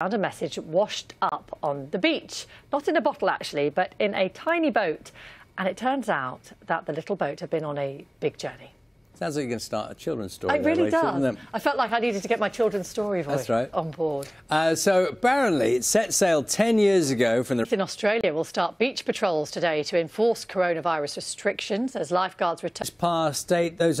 found a message washed up on the beach. Not in a bottle, actually, but in a tiny boat. And it turns out that the little boat had been on a big journey. Sounds like you can start a children's story. It really there, does. I felt like I needed to get my children's story voice That's right. on board. Uh, so apparently it set sail 10 years ago from the... In Australia, will start beach patrols today to enforce coronavirus restrictions as lifeguards return. Past state, those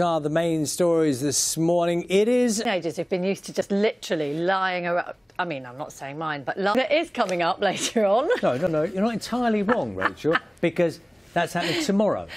are the main stories this morning. It is... Teenagers who've been used to just literally lying around. I mean, I'm not saying mine, but it is coming up later on. No, no, no, you're not entirely wrong, Rachel, because that's happening tomorrow.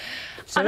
So